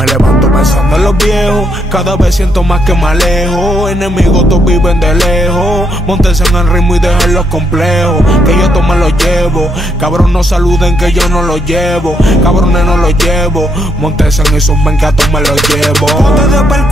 Me levanto pensando en los viejos, cada vez siento más que me alejo. Enemigos todos viven de lejos. Montense en el ritmo y dejen los complejos. Que yo tome los llevo. Cabrón, no saluden que yo no los llevo. Cabrones no los llevo. Montense en esos vengatos me los llevo.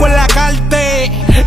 En la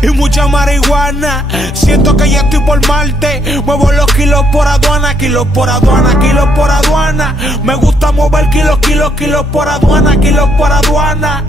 y mucha marihuana. Siento que ya estoy por Marte. Muevo los kilos por aduana, kilos por aduana, kilos por aduana. Me gusta mover kilos, kilos, kilos por aduana, kilos por aduana.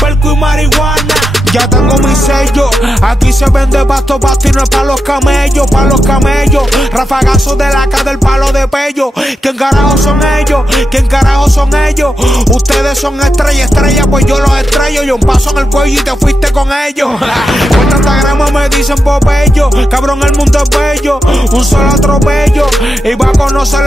Perco y marihuana. Ya tengo mi sello. Aquí se vende pasto, pasto y no es para los camellos, para los camellos. Rafagazo de la cara del palo de pello. ¿Quién carajo son ellos? ¿Quién carajo son ellos? Ustedes son estrellas, estrellas, pues yo los estrello. Yo un paso en el cuello y te fuiste con ellos. Por tanta grama me dicen popello. Cabrón, el mundo es bello. Un solo atropello. Y va a conocer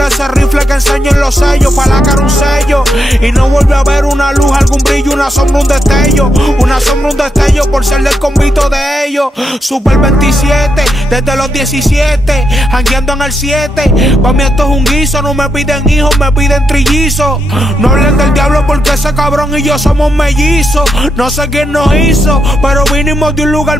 ese rifle que enseño en los sellos. Para la cara un sello. Y no vuelve a ver una luz, algún brillo, una sombra, un destello. Una sombra, un destello por ser del convito de ellos. Super 27, desde los 17, jangueando en el 7. Pa' mí esto es un guiso, no me piden hijos, me piden trillizos. No hablen del diablo porque ese cabrón y yo somos mellizos. No sé quién nos hizo, pero vinimos de un lugar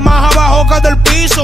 más abajo que del piso,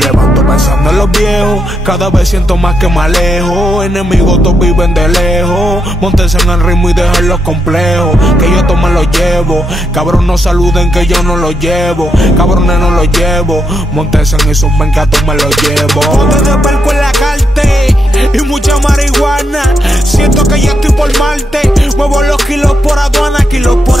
levanto pensando en los viejos, cada vez siento más que me alejo. Enemigos todos viven de lejos. Montense en el ritmo y dejen los complejos. Que yo tome los llevo. Cabrón, no saluden que yo no los llevo. Cabrones no los llevo. Montense en esos vengatos me los llevo. Ponte de perco en la carte y mucha marihuana. Siento que ya estoy por Marte. Muevo los kilos por aduana, kilos por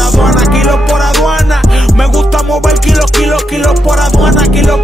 aduana, kilos por aduana. Me gusta mover kilos, kilos, kilos por aduana, kilos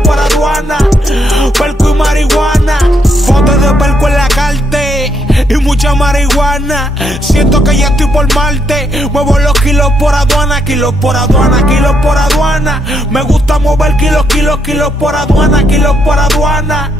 Siento que ya estoy por Marte. Muevo los kilos por aduana, kilos por aduana, kilos por aduana. Me gusta mover kilos, kilos, kilos por aduana, kilos por aduana.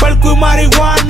Perco y marihuana.